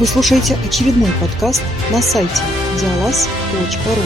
Вы слушаете очередной подкаст на сайте dialas.ru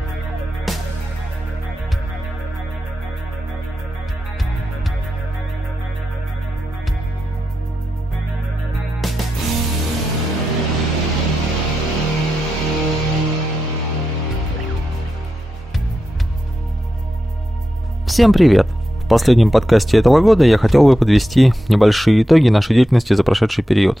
Всем привет! В последнем подкасте этого года я хотел бы подвести небольшие итоги нашей деятельности за прошедший период.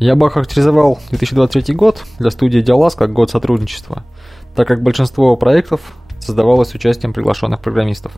Я бы охарактеризовал 2023 год для студии Диалас как год сотрудничества, так как большинство проектов создавалось с участием приглашенных программистов.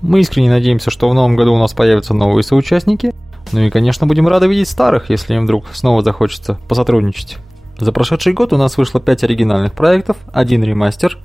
Мы искренне надеемся, что в новом году у нас появятся новые соучастники, ну и, конечно, будем рады видеть старых, если им вдруг снова захочется посотрудничать. За прошедший год у нас вышло 5 оригинальных проектов, один ремастер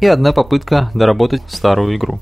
и одна попытка доработать старую игру.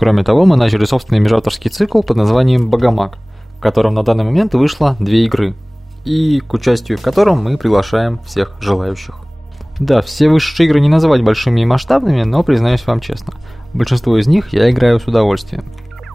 Кроме того, мы начали собственный межавторский цикл под названием «Богомаг», в котором на данный момент вышло две игры, и к участию в котором мы приглашаем всех желающих. Да, все высшие игры не называть большими и масштабными, но признаюсь вам честно, большинство из них я играю с удовольствием.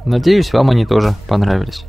Надеюсь, вам они тоже понравились.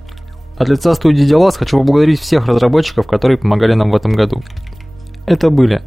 От лица студии Делас хочу поблагодарить всех разработчиков, которые помогали нам в этом году. Это были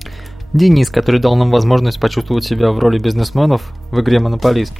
Денис, который дал нам возможность почувствовать себя в роли бизнесменов в игре Монополист,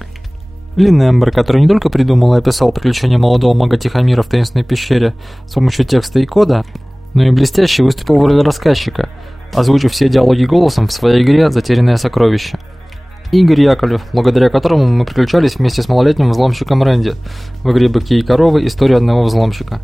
Линембер, который не только придумал и описал приключения молодого мага Тихомира в таинственной пещере с помощью текста и кода, но и блестяще выступил в роли рассказчика, озвучив все диалоги голосом в своей игре «Затерянное сокровище». Игорь Яковлев, благодаря которому мы приключались вместе с малолетним взломщиком Рэнди в игре «Быки и коровы. История одного взломщика».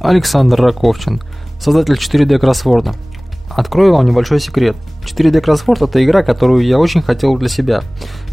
Александр Раковчин, создатель 4D кроссворда. Открою вам небольшой секрет. 4D кроссворд это игра, которую я очень хотел для себя.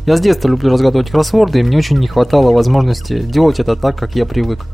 Я с детства люблю разгадывать кроссворды, и мне очень не хватало возможности делать это так, как я привык.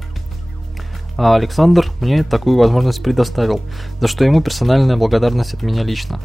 А Александр мне такую возможность предоставил, за что ему персональная благодарность от меня лично.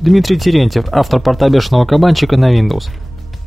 Дмитрий Терентьев, автор порта бешеного кабанчика на Windows.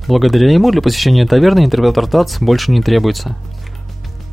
Благодаря ему для посещения таверны интерпретатор ТАЦ больше не требуется.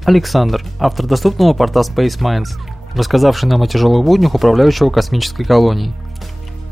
Александр, автор доступного порта Space Minds, рассказавший нам о тяжелых буднях управляющего космической колонией.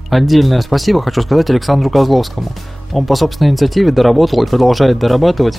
Отдельное спасибо хочу сказать Александру Козловскому. Он по собственной инициативе доработал и продолжает дорабатывать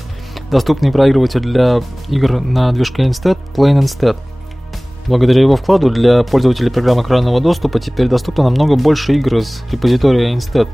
доступный проигрыватель для игр на движке Instead Plain Instead. Благодаря его вкладу для пользователей программ экранного доступа теперь доступно намного больше игр из репозитория Instead,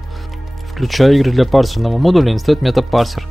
включая игры для парсерного модуля Instead Meta Parser,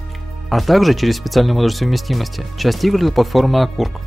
а также через специальный модуль совместимости, часть игр для платформы Akurk.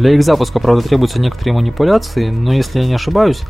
Для их запуска, правда, требуются некоторые манипуляции, но если я не ошибаюсь,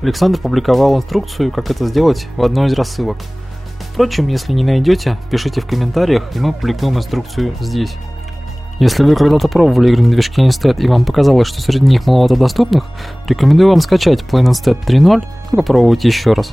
Александр публиковал инструкцию, как это сделать в одной из рассылок. Впрочем, если не найдете, пишите в комментариях, и мы публикуем инструкцию здесь. Если вы когда-то пробовали игры на движке Instead и вам показалось, что среди них маловато доступных, рекомендую вам скачать Plain Instead 3.0 и попробовать еще раз.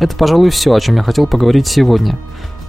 Это, пожалуй, все, о чем я хотел поговорить сегодня.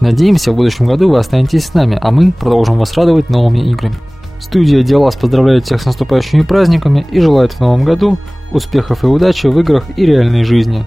Надеемся, в будущем году вы останетесь с нами, а мы продолжим вас радовать новыми играми. Студия Диалас поздравляет всех с наступающими праздниками и желает в новом году успехов и удачи в играх и реальной жизни.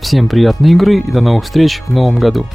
Всем приятной игры и до новых встреч в новом году.